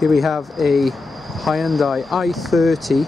Here we have a Hyundai i30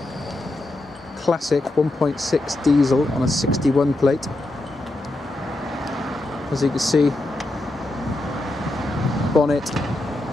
Classic 1.6 diesel on a 61 plate. As you can see, bonnet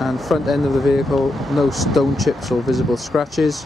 and front end of the vehicle, no stone chips or visible scratches.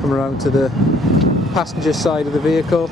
Come around to the passenger side of the vehicle,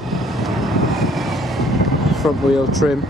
front wheel trim,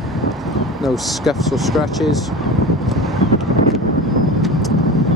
no scuffs or scratches.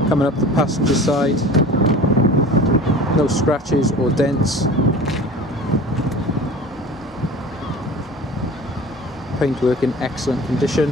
Coming up the passenger side, no scratches or dents. Paintwork in excellent condition.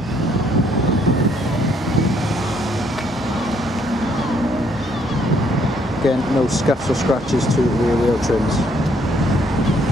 Again, no scuffs or scratches to the rear wheel trims.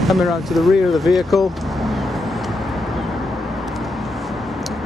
Coming around to the rear of the vehicle,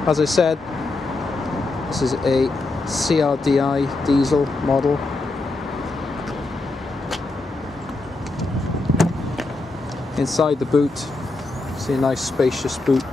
as I said, this is a CRDI diesel model. Inside the boot, see a nice spacious boot,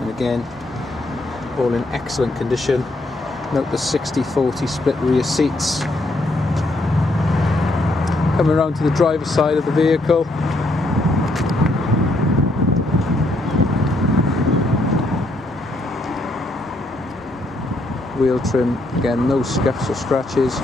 and again, all in excellent condition. Note the 60-40 split rear seats. Coming around to the driver's side of the vehicle. Wheel trim, again no scuffs or scratches.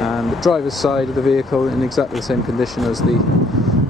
And the driver's side of the vehicle in exactly the same condition as the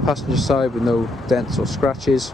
passenger side with no dents or scratches.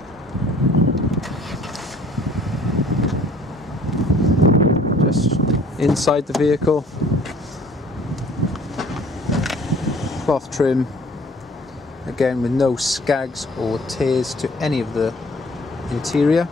Just inside the vehicle cloth trim again with no skags or tears to any of the interior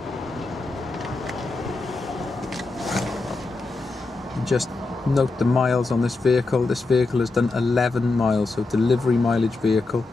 just note the miles on this vehicle. This vehicle has done 11 miles so delivery mileage vehicle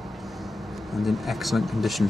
and in excellent condition.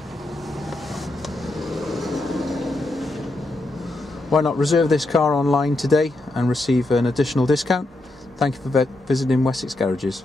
Why not reserve this car online today and receive an additional discount? Thank you for visiting Wessex Garages